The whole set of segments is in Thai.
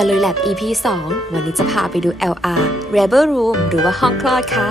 ะลุยแลบ EP 2 วันนี้จะพาไปดู LR Rebel Room หรือว่าห้องคลอดค่ะ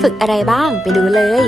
ฝึกอะไรบ้างไปดูเลย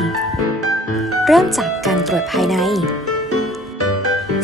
เริ่มจากการตรวจภายใน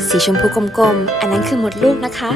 สีชมพูกลมๆ อันนั้นคือมดลูกนะคะ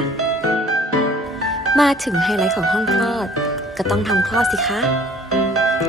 มาถึงไฮไลท์ของห้องคลอด ก็ต้องทำคลอดสิคะ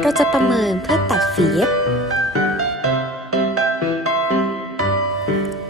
เราจะประเมินเพื่อตัดฝีเย็บ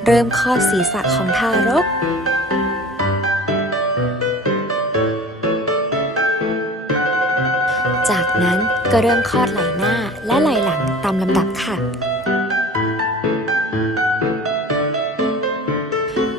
เริ่มคลอดศีรษะของทารก จากนั้นก็เริ่มคลอดไหล่หน้าและไหล่หลังตามลำดับค่ะ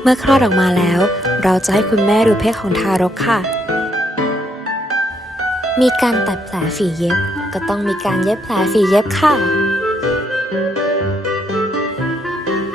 เมื่อคลอดออกมาแล้ว เราจะให้คุณแม่ดูเพศของทารกค่ะ มีการตัดแผลฝีเย็บ ก็ต้องมีการเย็บแผลฝีเย็บค่ะ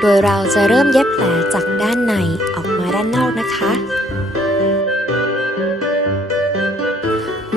โดยเราจะเริ่มเย็บแผลจากด้านในออกมาด้านนอกนะคะ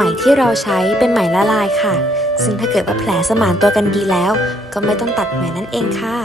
ไหมที่เราใช้เป็นไหมละลายค่ะ ซึ่งถ้าเกิดว่าแผลสมานตัวกันดีแล้ว ก็ไม่ต้องตัดไหมนั่นเองค่ะ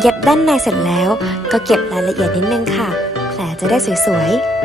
เย็บด้านในเสร็จแล้วก็เก็บรายละเอียดนิดนึงค่ะ แผลจะได้สวยๆ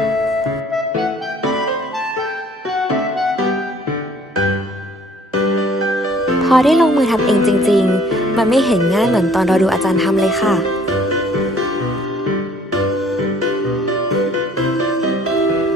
พอได้ลงมือทำเองจริง ๆ มันไม่เห็นง่ายเหมือนตอนเราดูอาจารย์ทำเลยค่ะ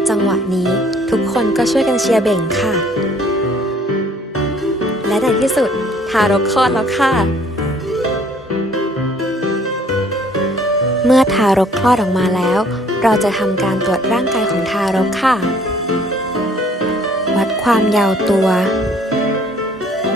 จังหวะนี้ทุกคนก็ช่วยกันเชียร์เบ่งค่ะ และในที่สุดทารกคลอดแล้วค่ะ เมื่อทารกคลอดออกมาแล้ว เราจะทำการตรวจร่างกายของทารกค่ะ วัดความยาวตัว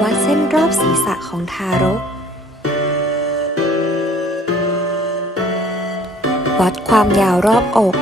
วัดเส้นรอบศีรษะของทารก วัดความยาวรอบอก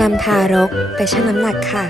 นำทารกไปชั่งน้ำหนักค่ะ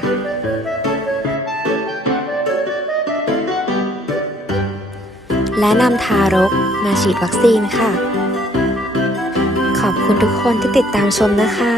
และนำทารกมาฉีดวัคซีนค่ะ ขอบคุณทุกคนที่ติดตามชมนะคะ